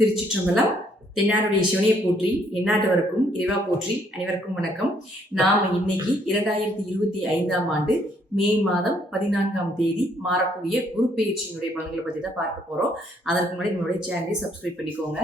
திருச்சிற்றம்பலம் தென்னாருடைய சிவனையை போற்றி எந்நாட்டவருக்கும் இறைவா போற்றி அனைவருக்கும் வணக்கம். நாம் இன்னைக்கு இரண்டாயிரத்தி இருபத்தி ஐந்தாம் ஆண்டு மே மாதம் பதினான்காம் தேதி மாறக்கூடிய குரு பயிற்சியினுடைய பலன்களை பற்றி தான் பார்க்க போகிறோம் அதற்கு முன்னாடி நம்மளுடைய சேனலை சப்ஸ்கிரைப் பண்ணிக்கோங்க.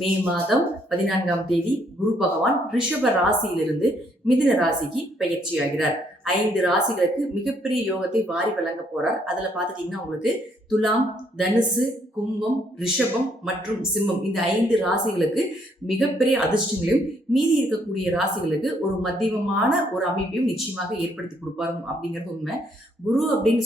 மே மாதம் பதினான்காம் தேதி குரு பகவான் ரிஷப ராசியிலிருந்து மிதுன ராசிக்கு பயிற்சி ஆகிறார். ஐந்து ராசிகளுக்கு மிகப்பெரிய யோகத்தை வாரி வழங்க போறார். அதுல பார்த்துட்டீங்கன்னா உங்களுக்கு துலாம் தனுசு கும்பம் ரிஷபம் மற்றும் சிம்மம் இந்த ஐந்து ராசிகளுக்கு மிகப்பெரிய அதிர்ஷ்டங்களையும் மீதி இருக்கக்கூடிய ராசிகளுக்கு ஒரு மத்தியமமான ஒரு அமைப்பையும் நிச்சயமாக ஏற்படுத்தி கொடுப்பாரு அப்படிங்கிறது உண்மை. குரு அப்படின்னு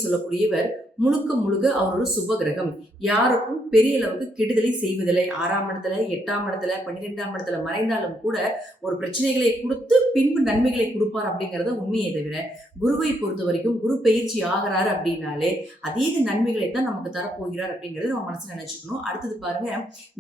சொல்லக்கூடியவர் முழுக்க முழுக்க அவர் ஒரு சுப கிரகம் யாருக்கும் பெரிய அளவுக்கு கெடுதலை செய்வதில்லை. ஆறாம் இடத்துல எட்டாம் இடத்துல பன்னிரெண்டாம் இடத்துல மறைந்தாலும் கூட ஒரு பிரச்சனைகளை கொடுத்து பின்பு நன்மைகளை கொடுப்பார் அப்படிங்கிறத உண்மையை தவிர குருவை பொறுத்த வரைக்கும் குரு பயிற்சி ஆகிறாரு அப்படின்னாலே அதீத நன்மைகளை தான் நமக்கு தரப்போகிறார் அப்படிங்கிறது நம்ம மனசில் நினைச்சுக்கணும். அடுத்தது பாருங்க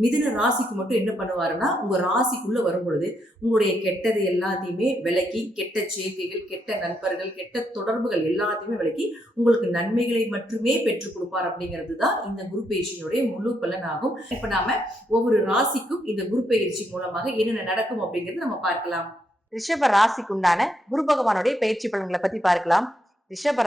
மிதுன ராசிக்கு மட்டும் என்ன பண்ணுவாருன்னா உங்க ராசிக்குள்ள வரும் பொழுது உங்களுடைய கெட்டது எல்லாத்தையுமே விலக்கி கெட்ட சேர்க்கைகள் கெட்ட நண்பர்கள் கெட்ட தொடர்புகள் எல்லாத்தையுமே விலக்கி உங்களுக்கு நன்மைகளை மட்டுமே பெற்றுக் கொடுப்பார் அப்படிங்கிறது தான் இந்த குரு பயிற்சியினுடைய முழு பலன் ஆகும் இப்ப நாம ஒவ்வொரு ராசிக்கும் இந்த குரு பயிற்சி மூலமாக என்னென்ன நடக்கும் அப்படிங்கறது நம்ம பார்க்கலாம். ரிஷப ராசிக்கு உண்டான குரு பகவானுடைய பயிற்சி பலன்களை பத்தி பார்க்கலாம். ரிஷப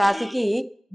ராசிக்கு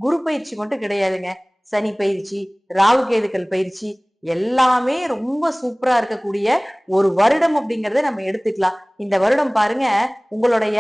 குரு பயிற்சி மட்டும் கிடையாதுங்க. சனி பயிற்சி ராகு கேதுக்கள் பயிற்சி எல்லாமே ரொம்ப சூப்பரா இருக்கக்கூடிய ஒரு வருடம் அப்படிங்கறத நம்ம எடுத்துக்கலாம். இந்த வருடம் பாருங்க உங்களுடைய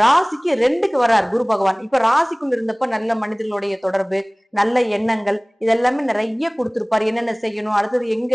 ராசிக்கு ரெண்டுக்கு வர்றார் குரு பகவான். இப்ப ராசிக்குள் இருந்தப்ப நல்ல மனிதர்களுடைய தொடர்பு நல்ல எண்ணங்கள் இதெல்லாமே நிறைய கொடுத்துருப்பாரு. என்னென்ன செய்யணும் அடுத்தது எங்க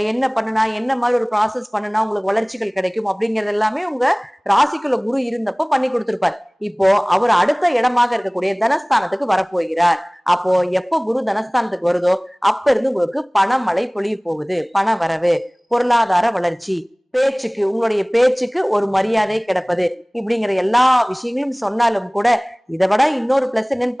என்ன பண்ணுனா என்ன மாதிரி ஒரு ப்ராசஸ் பண்ணுனா உங்களுக்கு வளர்ச்சிகள் கிடைக்கும் அப்படிங்கறது எல்லாமே உங்க ராசிக்குள்ள குரு இருந்தப்போ பண்ணி கொடுத்திருப்பார். இப்போ அவர் அடுத்த இடமாக இருக்கக்கூடிய தனஸ்தானத்துக்கு வரப்போகிறார். அப்போ எப்போ குரு தனஸ்தானத்துக்கு வருதோ அப்ப இருந்து உங்களுக்கு பணமழை பொழிய போகுது. பண வரவு பொருளாதார வளர்ச்சி பேச்சுக்கு உங்களுடைய பேச்சுக்கு ஒரு மரியாதை கிடைப்பது. இப்படிங்கிற எல்லா விஷயங்களும் சொன்னாலும் கூட இதை விட இன்னொரு பிளஸ் என்னன்னு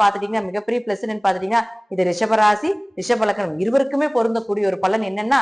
பாத்துட்டீங்கன்னா மிகப்பெரிய பிளஸ் என்னன்னு பாத்துட்டீங்கன்னா இது ரிஷபராசி ரிஷபலக்கணம். இருவருக்குமே பொருந்தக்கூடிய ஒரு பலன் என்னன்னா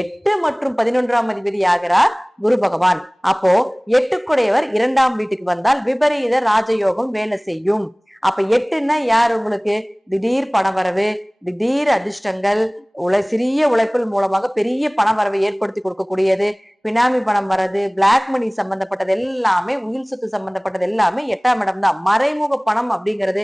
எட்டு மற்றும் பதினொன்றாம் அதிபதி ஆகிறார் குரு பகவான். அப்போ எட்டுக்குடையவர் இரண்டாம் வீட்டுக்கு வந்தால் விபரீத ராஜயோகம் வேலை செய்யும். அப்ப எட்டுன்னா யார் உங்களுக்கு? திடீர் பணவரவு திடீர் அதிர்ஷ்டங்கள் உழை சிறிய உழைப்பில் மூலமாக பெரிய பண வரவை ஏற்படுத்தி கொடுக்கக்கூடியது. பினாமி பணம் வர்றது பிளாக் மணி சம்பந்தப்பட்டது எல்லாமே உயில் சொத்து சம்பந்தப்பட்டது எல்லாமே எட்டாம் இடம் தான். மறைமுக பணம் அப்படிங்கிறது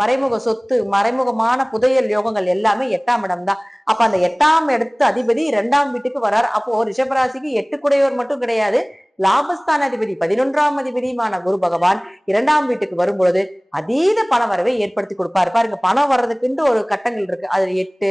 மறைமுக சொத்து மறைமுகமான புதையல் யோகங்கள் எல்லாமே எட்டாம் இடம் தான். அப்ப அந்த எட்டாம் இடத்து அதிபதி இரண்டாம் வீட்டுக்கு வரார் அப்போ ரிஷபராசிக்கு எட்டு குடையோர் மட்டும் கிடையாது. லாபஸ்தான அதிபதி பதினொன்றாம் அதிபதியுமான குரு பகவான் இரண்டாம் வீட்டுக்கு வரும்பொழுது அதீத பண வரவை ஏற்படுத்தி கொடுப்பாரு. பாருங்க பணம் வர்றதுக்குன்ட்டு ஒரு கட்டங்கள் இருக்கு. அது எட்டு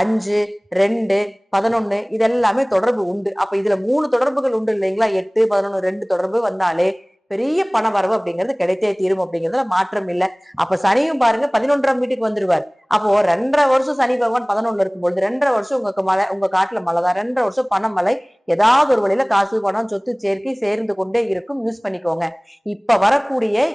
அஞ்சு ரெண்டு பதினொன்னு இதெல்லாமே தொடர்பு உண்டு. அப்ப இதுல மூணு தொடர்புகள் உண்டு இல்லைங்களா? எட்டு பதினொன்னு ரெண்டு தொடர்பு வந்தாலே பெரிய பண வரவு அப்படிங்கிறது கிடைத்தே தீரும் அப்படிங்கிறதுல மாற்றம் இல்லை. அப்ப சனியும் பாருங்க பதினொன்றாம் வீட்டுக்கு வந்துருவார். அப்போ ரெண்டரை வருஷம் சனி பகவான் பதினொன்னுல இருக்கும்பொழுது ரெண்டரை வருஷம் உங்க மலை உங்க காட்டுல மழை தான். ரெண்டரை வருஷம் பண மலை ஏதாவது ஒரு வழியில காசு பணம் சொத்து சேர்க்கை சேர்ந்து கொண்டே இருக்கும். யூஸ் பண்ணிக்கோங்க. இப்ப வரக்கூடிய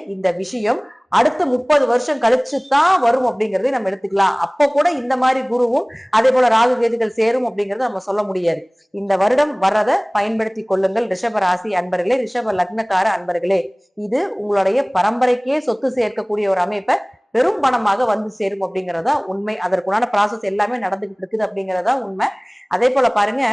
இந்த விஷயம் அடுத்து முப்பது வருஷம் கழிச்சு தான் வரும் அப்படிங்கறதை நம்ம எடுத்துக்கலாம். அப்ப கூட இந்த மாதிரி குருவும் அதே போல ராகு கேதுகள் சேரும் அப்படிங்கறத நம்ம சொல்ல முடியாது. இந்த வருடம் வர்றதை பயன்படுத்தி கொள்ளுங்கள். ரிஷப ராசி அன்பர்களே ரிஷப லக்னக்கார அன்பர்களே. இது உங்களுடைய பரம்பரைக்கே சொத்து சேர்க்கக்கூடிய ஒரு அமைப்பை பெரும் பணமாக வந்து சேரும் அப்படிங்கறதா உண்மை. அதற்குண்டான ப்ராசஸ் எல்லாமே நடந்துகிட்டு இருக்குது அப்படிங்கறதா உண்மை. அதே போல பாருங்க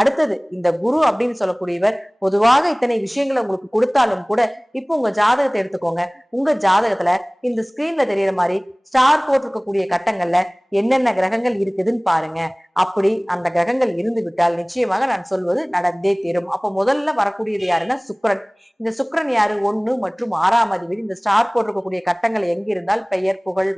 அடுத்தது இந்த குரு அப்படின்னு சொல்லக்கூடியவர் பொதுவாக இத்தனை விஷயங்களை உங்களுக்கு கொடுத்தாலும் கூட இப்போ உங்க ஜாதகத்தை எடுத்துக்கோங்க. உங்க ஜாதகத்துல இந்த ஸ்கிரீன்ல தெரியற மாதிரி ஸ்டார் போட்டிருக்கக்கூடிய கட்டங்கள்ல என்னென்ன கிரகங்கள் இருக்குதுன்னு பாருங்க. அப்படி அந்த கிரகங்கள் இருந்து விட்டால் நிச்சயமாக நான் சொல்வது நடந்தே தீரும். அப்ப முதல்ல வரக்கூடியது யாருன்னா சுக்ரன் இந்த சுக்ரன் யாரு? ஒன்னு மற்றும் ஆறாம் அதிபதி. இந்த ஸ்டார் போட்டிருக்கக்கூடிய கட்டங்கள் எங்க இருந்தால் பெயர் புகழ்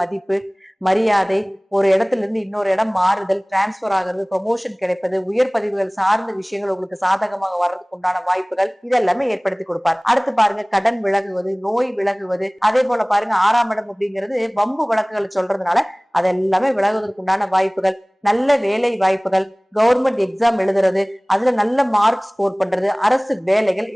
மதிப்பு மரியாதை ஒரு இடத்துல இருந்து இன்னொரு இடம் மாறுதல் டிரான்ஸ்பர் ஆகிறது ப்ரொமோஷன் கிடைப்பது உயர் பதிவுகள் சார்ந்த விஷயங்கள் உங்களுக்கு சாதகமாக வர்றதுக்கு உண்டான வாய்ப்புகள் இதெல்லாமே ஏற்படுத்தி கொடுப்பார். அடுத்து பாருங்க கடன் விலகுவது நோய் விலகுவது அதே போல பாருங்க ஆறாம் இடம் அப்படிங்கிறது வம்பு வழக்குகளை சொல்றதுனால அதெல்லாமே விலகுவதற்கு உண்டான வாய்ப்புகள் நல்ல வேலை வாய்ப்புகள் கவர்மெண்ட் எக்ஸாம் எழுதுறது அதுல நல்ல மார்க் ஸ்கோர் பண்றது அரசு வேலைகள்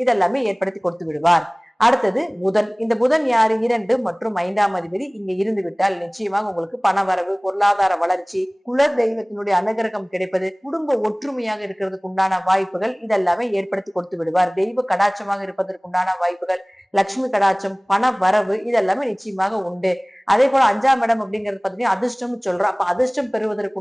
இதெல்லாமே ஏற்படுத்தி கொடுத்து விடுவார். அடுத்தது புதன். இந்த புதன் யாரு? இரண்டு மற்றும் ஐந்தாம் அதிபதி இங்க இருந்து விட்டால் நிச்சயமாக உங்களுக்கு பண வரவு பொருளாதார வளர்ச்சி குல தெய்வத்தினுடைய அனுகிரகம் கிடைப்பது குடும்ப ஒற்றுமையாக இருக்கிறதுக்கு உண்டான வாய்ப்புகள் இதெல்லாமே ஏற்படுத்தி கொடுத்து விடுவார். தெய்வ கடாட்சமாக இருப்பதற்கு உண்டான வாய்ப்புகள் லட்சுமி கடாட்சம் பண வரவு இதெல்லாமே நிச்சயமாக உண்டு. அதே போல அஞ்சாம் இடம் அப்படிங்கிறது பாத்தீங்கன்னா அதிர்ஷ்டம் சொல்றோம். அப்ப அதிர்ஷ்டம் பெறுவதற்கு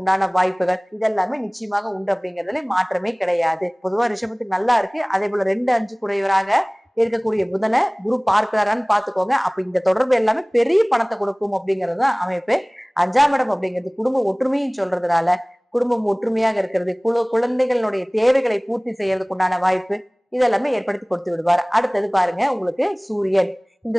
உண்டான வாய்ப்புகள் இதெல்லாமே நிச்சயமாக உண்டு அப்படிங்கறதுல மாற்றமே கிடையாது. பொதுவா ரிஷபத்துக்கு நல்லா இருக்கு. அதே போல ரெண்டு அஞ்சு குறைவராக இருக்கக்கூடிய புதனை குரு பார்க்கிறாரான்னு பாத்துக்கோங்க அப்ப இந்த தொடர்பு எல்லாமே பெரிய பணத்தை கொடுக்கும் அப்படிங்கிறது தான் அமைப்பு. அஞ்சாம் இடம் அப்படிங்கிறது குடும்ப ஒற்றுமையும் சொல்றதுனால குடும்பம் ஒற்றுமையாக இருக்கிறது குழு குழந்தைகளுடைய தேவைகளை பூர்த்தி செய்யறதுக்கு உண்டான வாய்ப்பு இதெல்லாமே ஏற்படுத்தி கொடுத்து விடுவார். அடுத்தது பாருங்க உங்களுக்கு சூரியன். இந்த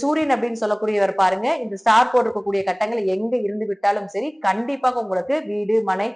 சூரியன் அப்படின்னு சொல்லக்கூடியவர் பாருங்க இந்த ஸ்டார் போட்டிருக்கக்கூடிய கட்டங்கள் எங்க இருந்து விட்டாலும் சரி கண்டிப்பாக உங்களுக்கு வீடு மனை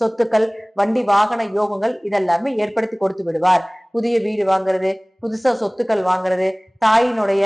சொத்துக்கள் வண்டி வாகன யோகங்கள் இதெல்லாமே ஏற்படுத்தி கொடுத்து விடுவார். புதிய வீடு வாங்குறது புதுசா சொத்துக்கள் வாங்குறது தாயினுடைய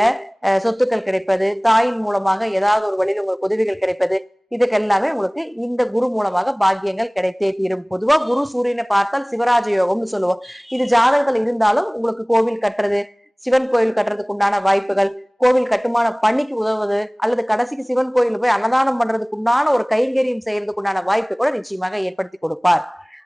சொத்துக்கள் கிடைப்பது தாயின் மூலமாக ஏதாவது ஒரு வழியில் உங்களுக்கு உதவிகள் கிடைப்பது இதுக்கு எல்லாமே உங்களுக்கு இந்த குரு மூலமாக பாக்கியங்கள் கிடைத்தே தீரும். பொதுவா குரு சூரியனை பார்த்தால் சிவராஜ யோகம்னு சொல்லுவோம். இது ஜாதகத்துல இருந்தாலும் உங்களுக்கு கோவில் கட்டுறது சிவன் கோயில் கட்டுறதுக்கு உண்டான வாய்ப்புகள் கோவில் கட்டுமான பணிக்கு உதவுவது அல்லது கடைசிக்கு சிவன் கோயில் போய் அன்னதானம் பண்றதுக்கு உண்டான ஒரு கைங்கரியம் செய்யறதுக்கு உண்டான வாய்ப்பை கூட நிச்சயமாக ஏற்படுத்தி கொடுப்பார்.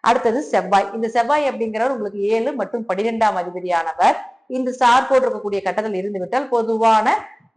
அடுத்தது செவ்வாய். இந்த செவ்வாய் அப்படிங்கிறவர் உங்களுக்கு ஏழு மற்றும் பன்னிரெண்டாம் அதிபதியானவர். இந்த ஸ்டார் போட்டிருக்கக்கூடிய கட்டத்தில் இருந்து விட்டால் பொதுவான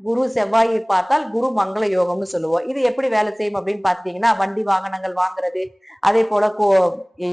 குரு செவ்வாயை பார்த்தால் குரு மங்கள யோகம்னு சொல்லுவோம். இது எப்படி வேலை செய்யும் அப்படின்னு பாத்தீங்கன்னா வண்டி வாகனங்கள் வாங்குறது அதே போல கோ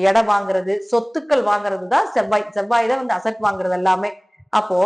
இடம் வாங்குறது சொத்துக்கள் வாங்குறது தான் செவ்வாய். செவ்வாய் தான் வந்து அசட் வாங்குறது எல்லாமே. அப்போ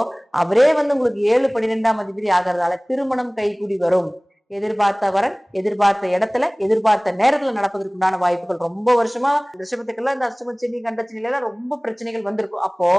அவரே வந்து உங்களுக்கு ஏழு பன்னிரெண்டாம் அதிபதி ஆகிறதால திருமணம் கைகூடி வரும். எதிர்பார்த்த வரன் எதிர்பார்த்த இடத்துல எதிர்பார்த்த நேரத்துல நடப்பதற்குண்டான வாய்ப்புகள் ரொம்ப வருஷமா ரிஷபத்துக்கெல்லாம் இந்த அஷ்டம சென்னி கண்டச்சனில எல்லாம் ரொம்ப பிரச்சனைகள் வந்திருக்கும். அப்போ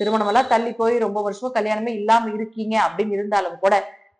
திருமணம் எல்லாம் தள்ளி போய் ரொம்ப வருஷமா கல்யாணமே இல்லாம இருக்கீங்க அப்படின்னு இருந்தாலும் கூட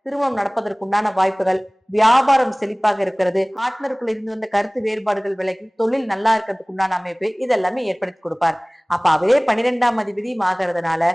திருமணம் நடப்பதற்குண்டான வாய்ப்புகள் வியாபாரம் செழிப்பாக இருக்கிறது பார்ட்னருக்குள்ள இருந்து வந்த கருத்து வேறுபாடுகள் விலகி தொழில் நல்லா இருக்கிறதுக்கு உண்டான அமைப்பு இதெல்லாமே ஏற்படுத்தி கொடுப்பார். அப்ப அவரே பன்னிரெண்டாம் அதிபதியும் ஆகிறதுனால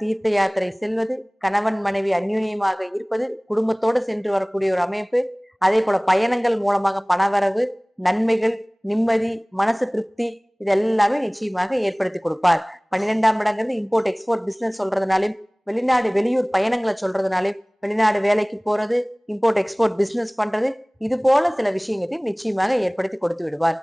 தீர்த்த யாத்திரை செல்வது கணவன் மனைவி அந்யுன்யமாக இருப்பது குடும்பத்தோடு சென்று வரக்கூடிய ஒரு அமைப்பு. அதே போல பயணங்கள் மூலமாக பணவரவு நன்மைகள் நிம்மதி மனசு திருப்தி இது எல்லாமே நிச்சயமாக ஏற்படுத்தி கொடுப்பார். பன்னிரெண்டாம் இடங்கிறது இம்போர்ட் எக்ஸ்போர்ட் பிசினஸ் சொல்றதுனாலும் வெளிநாடு வெளியூர் பயணங்களை சொல்றதுனாலே வெளிநாடு வேலைக்கு போறது இம்போர்ட் எக்ஸ்போர்ட் பிசினஸ் பண்றது இது போல சில விஷயங்களையும் நிச்சயமாக ஏற்படுத்தி கொடுத்து விடுவார்.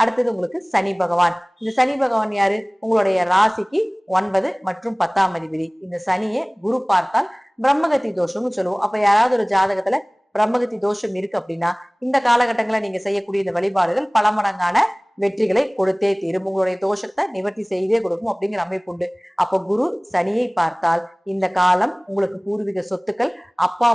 அடுத்தது உங்களுக்கு சனி பகவான். இந்த சனி பகவான் யாரு? உங்களுடைய ராசிக்கு ஒன்பது மற்றும் பத்தாம் அதிபதி. இந்த சனியை குரு பார்த்தால் பிரம்மகத்தி தோஷம்னு சொல்லுவோம். அப்ப யாராவது ஒரு ஜாதகத்துல பிரம்மகத்தி தோஷம் இருக்கு அப்படின்னா இந்த காலகட்டங்களை நீங்க செய்யக்கூடிய இந்த வழிபாடுகள் பல மடங்கான வெற்றிகளை கொடுத்தே தீரும். உங்களுடைய தோஷத்தை நிவர்த்தி செய்தே கொடுக்கும் அப்படிங்கிற அமைப்பு உண்டு. அப்போ குரு சனியை பார்த்தால் இந்த காலம் உங்களுக்கு பூர்வீக சொத்துக்கள் அப்பா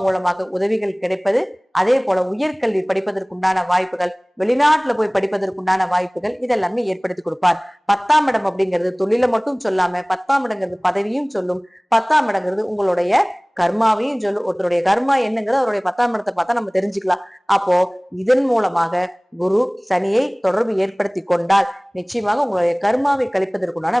மூலமாக உதவிகள் கிடைப்பது அதே போல உயர்கல்வி படிப்பதற்குண்டான வாய்ப்புகள் வெளிநாட்டுல போய் படிப்பதற்குண்டான வாய்ப்புகள் இதெல்லாமே ஏற்படுத்தி கொடுப்பார். பத்தாம் இடம் அப்படிங்கிறது தொழிலை மட்டும் சொல்லாம பத்தாம் இடங்கிறது பதவியும் சொல்லும். பத்தாம் இடங்கிறது உங்களுடைய கர்மாவையும் சொல்லும். ஒருத்தருடைய கர்மா என்னங்கிறது அவருடைய பத்தாம் இடத்தை பார்த்தா நம்ம தெரிஞ்சுக்கலாம். அப்போ இதன் மூலமாக குரு சனியை தொடர்பு ஏற்படுத்தி கொண்டால் நிச்சயமாக உங்களுடைய கர்மாவை கழிப்பதற்குண்டான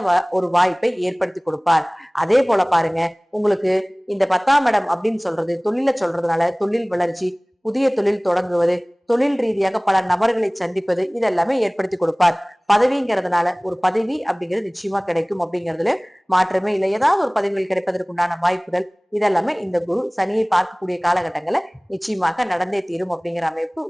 வா- ஒரு வாய்ப்பை ஏற்படுத்தி கொடுப்பார். அதே போல பாருங்க உங்களுக்கு இந்த பத்தாம் இடம் அப்படின்னு சொல்றது தொழில சொல்றதுனால தொழில் வளர்ச்சி புதிய தொழில் தொடங்குவது தொழில் ரீதியாக பல நபர்களை சந்திப்பது இதெல்லாமே ஏற்படுத்தி கொடுப்பார். பதவிங்கிறதுனால ஒரு பதவி அப்படிங்கிறது நிச்சயமா கிடைக்கும் அப்படிங்கிறதுல மாற்றமே இல்லை. ஏதாவது ஒரு பதவிகள் கிடைப்பதற்குண்டான வாய்ப்புகள் இதெல்லாமே இந்த குரு சனியை பார்க்கக்கூடிய காலகட்டங்களை நிச்சயமாக நடந்தே தீரும் அப்படிங்கிற அமைப்பு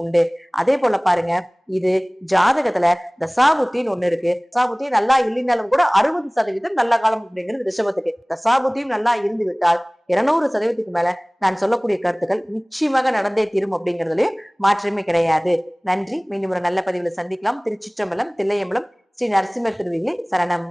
உண்டு. அதே போல பாருங்க இது ஜாதகத்துல தசாபுத்தின்னு ஒண்ணு இருக்கு. தசாபுத்தி நல்லா இல்லைனாலும் கூட அறுபது சதவீதம் நல்ல காலம் அப்படிங்கிறது ரிஷபத்துக்கு. தசாபுத்தியும் நல்லா இருந்து விட்டால் இருநூறு சதவீதத்துக்கு மேல நான் சொல்லக்கூடிய கருத்துக்கள் நிச்சயமாக நடந்தே தீரும் அப்படிங்கிறதுலயும் மாற்றமே கிடையாது. நன்றி. மீண்டும் ஒரு நல்ல பதிவுல சந்திக்கலாம். திருச்சிற்றம்பலம் தில்லையம்பலம் ஸ்ரீ நரசிம்மர் திருவிழி சரணம்.